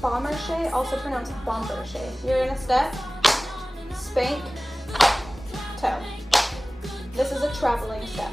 bombershay, also pronounced bomberche. You're gonna step, spank, toe. This is a traveling step.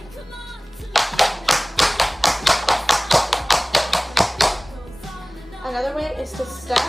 Another way is to step,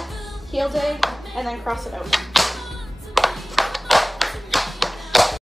heel dig, and then cross it over.